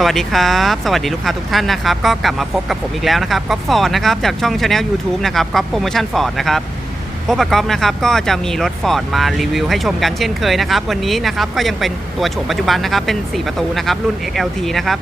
สวัสดีครับ สวัสดีลูกค้าทุกท่านนะครับ ก็กลับมาพบกับผมอีกแล้วนะครับก๊อฟฟอร์ดนะครับจากช่องช anel YouTube นะครับก๊อฟโปรโมชั่นฟอร์ดนะครับพบกับก๊อฟนะครับก็จะมีรถฟอร์ดมารีวิวให้ชมกันเช่นเคยนะครับ วันนี้นะครับก็ยังเป็นตัวโฉมปัจจุบันนะครับ เป็น 4 ประตูนะครับ รุ่น XLT นะครับ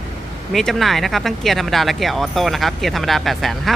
มีจำหน่ายนะครับทั้งเกียร์ธรรมดาและเกียร์ออโต้นะครับเกียร์ธรรมดา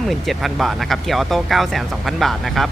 857,000 บาทนะครับเกียร์ออโต้902,000 บาทนะครับ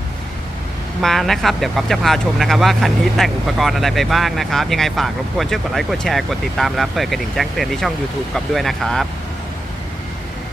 มานะครับ เดี๋ยวก๊อฟจะพาชมนะครับว่าคันนี้แต่งอุปกรณ์อะไรไปบ้างนะครับ ยังไงฝากรบกวนช่วยกดไลค์กดแชร์กดติดตามและเปิดกระดิ่งแจ้งเตือนที่ช่อง YouTube ก๊อฟด้วยนะครับ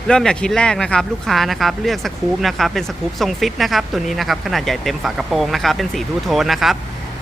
เริ่มจากชิ้นแรกนะครับลูกค้านะครับเลือกสกู๊ปนะครับเป็นสกู๊ปทรงฟิตนะครับตัวนี้นะครับขนาดใหญ่เต็มฝากระโปรงนะครับเป็นสีทูโทนนะครับ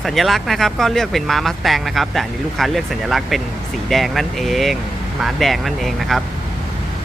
สัญลักษณ์นะครับก็เลือกเป็นม้ามาสแตงนะครับแต่อันนี้ลูกค้าเลือกสัญลักษณ์เป็นสีแดงนั่นเองม้าแดงนั่นเองนะครับ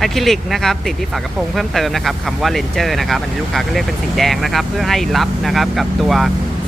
อะคริลิกนะครับติดที่ฝากระโปรงเพิ่มเติมนะครับคำว่าเลนเจอร์นะครับอันนี้ลูกค้าก็เรียกเป็นสีแดงนะครับ เพื่อให้รับนะครับกับตัว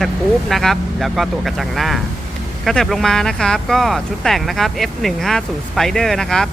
สกู๊ปนะครับแล้วก็ตัวกระจังหน้ากระเถิบลงมานะครับ ก็ชุดแต่งนะครับ F150 Spider นะครับ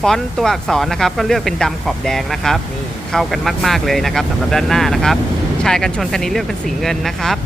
ฟอนต์ตัวอักษรนะครับก็เลือกเป็นดำขอบแดงนะครับนี่เข้ากันมาก ๆเลยนะครับสำหรับด้านหน้านะครับชายกันชนคันนี้เลือกเป็นสีเงินนะครับ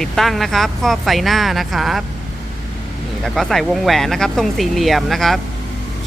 ติดตั้งนะครับครอบไฟหน้านะครับนี่แล้วก็ใส่วงแหวนนะครับ ทรงสี่เหลี่ยมนะครับ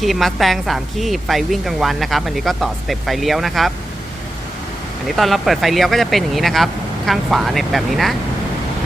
คีมมาสแตง3คีบไฟวิ่งกลางวันนะครับอันนี้ก็ต่อสเต็ปไฟเลี้ยวนะครับ อันนี้ตอนเราเปิดไฟเลี้ยวก็จะเป็นอย่างนี้นะครับ ข้างขวาในแบบนี้นะ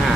อ่า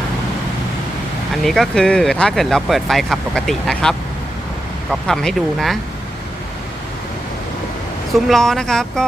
อันนี้ก็คือถ้าเกิดเราเปิดไฟขับปกตินะครับก็ทำให้ดูนะ ซุ้มล้อนะครับ ก็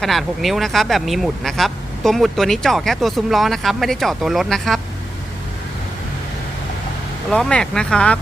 ขนาด 6 นิ้วนะครับ แบบมีหมุดนะครับ ตัวหมุดตัวนี้เจาะแค่ตัวซุ้มล้อนะครับ ไม่ได้เจาะตัวรถนะครับล้อแม็กนะครับ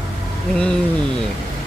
นี่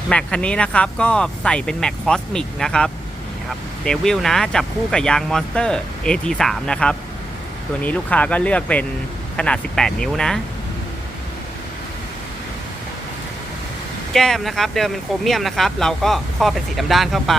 แม็กคันนี้นะครับก็ใส่เป็นแม็กคอสมิกนะครับนะครับเดวิลนะจับคู่กับยางมอนสเตอร์ AT3 นะครับ ตัวนี้ลูกค้าก็เลือกเป็นขนาด 18 นิ้วนะ แก้มนะครับ เดิมเป็นโครเมียมนะครับ เราก็ข้อเป็นสีดำด้านเข้าไป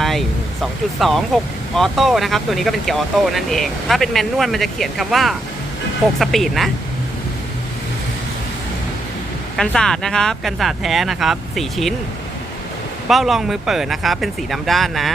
2.26 ออโต้นะครับ ตัวนี้ก็เป็นเกียร์ออโต้นั่นเอง ถ้าเป็นแมนนวลมันจะเขียนคำว่า 6 สปีดนะกันศาสตร์นะครับ กันศาสตร์แท้นะครับ 4 ชิ้น เบ้ารองมือเปิดนะครับเป็นสีดำด้านนะ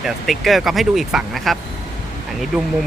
เดี๋ยวสติกเกอร์ก็ให้ดูอีกฝั่งนะครับ อันนี้ดูมุม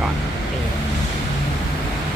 ก่อน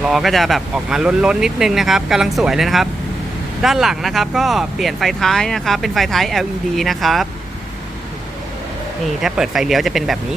ล้อก็จะแบบออกมาล้นๆนิดนึงนะครับกำลังสวยเลยนะครับ ด้านหลังนะครับ ก็เปลี่ยนไฟท้ายนะครับ เป็นไฟท้าย LED นะครับ นี่ถ้าเปิดไฟเลี้ยวจะเป็นแบบนี้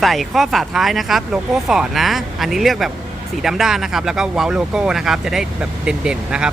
ใส่ข้อฝาท้ายนะครับ โลโก้ฟอร์ดนะ อันนี้เลือกแบบ สีดำด้านนะครับ แล้วก็ว้าโลโก้นะครับ จะได้แบบเด่นๆนะครับ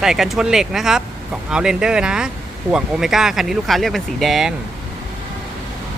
ใส่กันชนเหล็กนะครับ ของเอาเรนเดอร์นะ ห่วงโอเมก้าคันนี้ลูกค้าเลือกเป็นสีแดง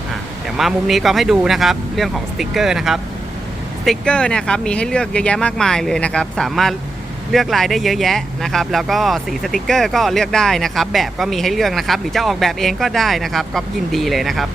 อะเดี๋ยวมามุมนี้ก็ให้ดูนะครับ เรื่องของสติกเกอร์นะครับสติกเกอร์เนี่ยครับมีให้เลือกเยอะแยะมากมายเลยนะครับ สามารถเลือกลายได้เยอะแยะนะครับ แล้วก็สีสติกเกอร์ก็เลือกได้นะครับ แบบก็มีให้เลือกนะครับ หรือจะออกแบบเองก็ได้นะครับก็ยินดีเลยนะครับ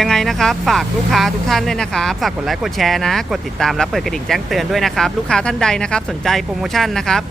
ยังไงนะครับฝากลูกค้าทุกท่านด้วยนะครับฝากกดไลค์กดแชร์นะ กดติดตามและเปิดกระดิ่งแจ้งเตือนด้วยนะครับ ลูกค้าท่านใดนะครับ สนใจโปรโมชั่นนะครับ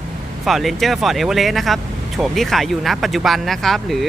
Ford Ranger Ford Everest นะครับโฉมที่ขายอยู่นะปัจจุบันนะครับ หรือ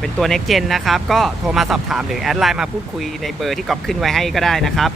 เป็นตัว Next Gen นะครับ ก็โทรมาสอบถามหรือแอดไลน์มาพูดคุยในเบอร์ที่ก๊อฟขึ้นไว้ให้ก็ได้นะครับ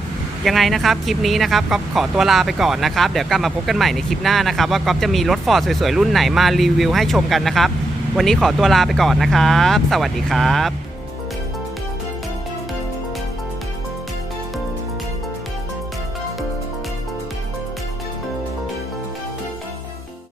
ยังไงนะครับคลิปนี้นะครับก๊อฟขอตัวลาไปก่อนนะครับ เดี๋ยวกลับมาพบกันใหม่ในคลิปหน้านะครับ ว่าก๊อฟจะมีรถ Ford สวยๆรุ่นไหนมารีวิวให้ชมกันนะครับ วันนี้ขอตัวลาไปก่อนนะครับ สวัสดีครับ